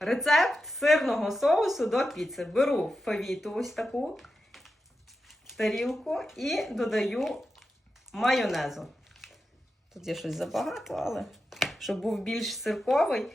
Рецепт сирного соусу до піци. Беру фавіту ось таку тарілку і додаю майонезу. Тут є щось забагато, але щоб був більш сирковий.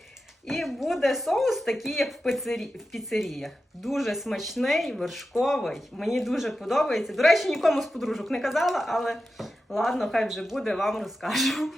І буде соус такий, як в, пицері... в піцеріях. Дуже смачний, вершковий. Мені дуже подобається. До речі, нікому з подружок не казала, але ладно, хай вже буде, вам розкажу.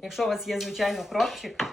Якщо у вас є, звичайно, кропчик,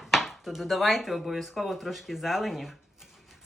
то додавайте обов'язково трошки зелені.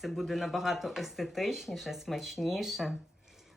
Це буде набагато естетичніше, смачніше.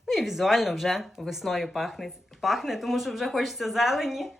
Ну і візуально вже весною пахне, пахне тому що вже хочеться зелені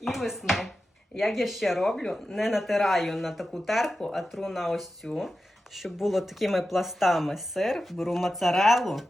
і весни. Як я ще роблю, не натираю на таку терку, а тру на ось цю, щоб було такими пластами сир. Беру моцарелу.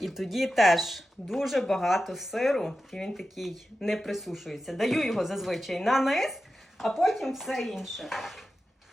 І тоді теж дуже багато сиру, і він такий не присушується. Даю його зазвичай на низ, а потім все інше.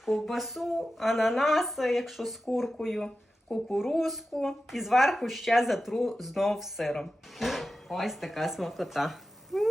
Ковбасу, ананаси, якщо з куркою, кукурузку. І зверху ще затру знов сиром. Ось така смакота. М.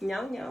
Няу-няу.